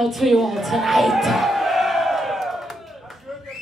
final to you all tonight.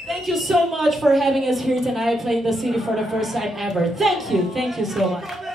Thank you so much for having us here tonight playing the city for the first time ever. Thank you. Thank you so much.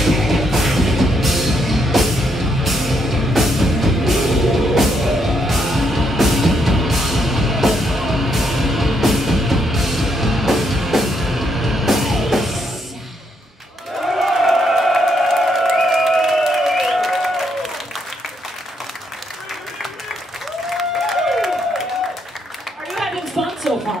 so far?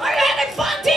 Having fun, team!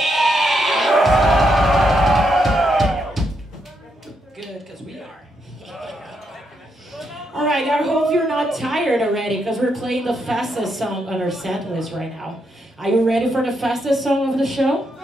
Good, because we are. All right, I hope you're not tired already, because we're playing the fastest song on our set list right now. Are you ready for the fastest song of the show?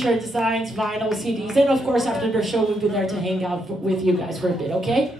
T-shirt designs, vinyl, CDs, and of course after the show we'll be there to hang out with you guys for a bit, okay?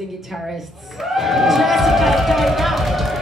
Guitarists, Jessica Dynamo.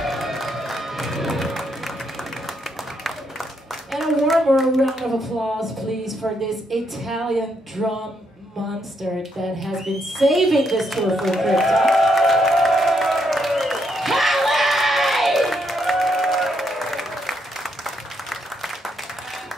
And a warmer round of applause, please, for this Italian drum monster that has been saving this tour for a Crypta.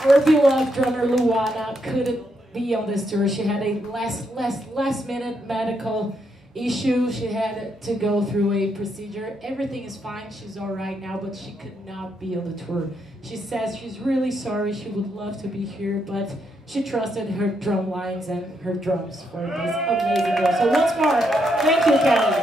Our beloved drummer Luana couldn't be on this tour. She had a last, last, last minute medical issue. She had to go through a procedure. Everything is fine. She's all right now, but she could not be on the tour. She says she's really sorry. She would love to be here, but she trusted her drum lines and her drums for this amazing girl. So once more, thank you, Helly.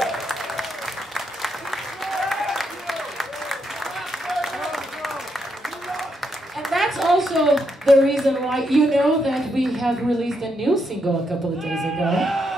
And that's also the reason why you know that we have released a new single a couple of days ago.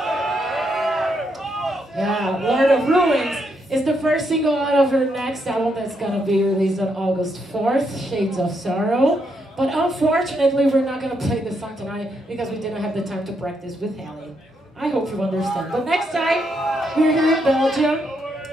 Yeah, Lord of Ruins is the first single out of her next album that's gonna be released on August 4th, Shades of Sorrow. But unfortunately, we're not gonna play the song tonight because we didn't have the time to practice with Helly. I hope you understand. But next time, we're here in Belgium,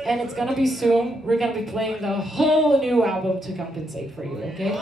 and it's gonna be soon. We're gonna be playing the whole new album to compensate for you, okay?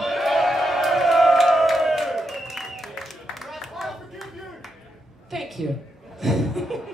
Thank you.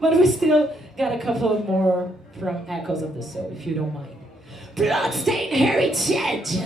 but we still got a couple of more from Echoes of the Soul, if you don't mind. Bloodstained Heritage!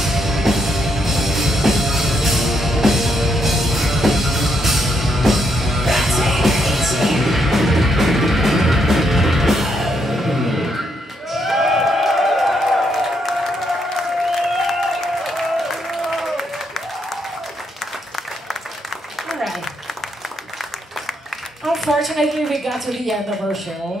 Show.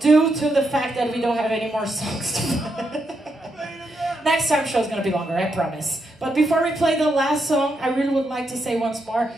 Due to the fact that we don't have any more songs to Next time show's gonna be longer, I promise. But before we play the last song, I really would like to say once more,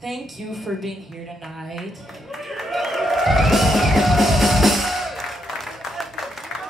thank you for being here tonight.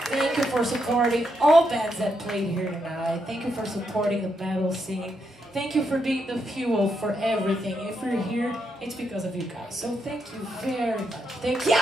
Thank you for supporting all bands that played here tonight. Thank you for supporting the metal scene. Thank you for being the fuel for everything. If we're here, it's because of you guys. So thank you very much. Thank you!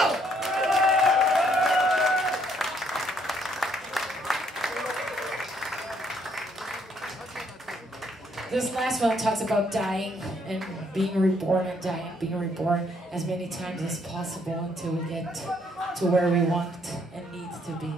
This last one talks about dying and being reborn and dying, being reborn as many times as possible until we get to where we want and need to be.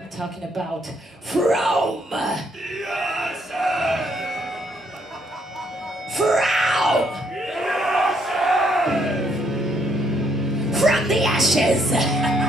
I'm talking about from. From the ashes.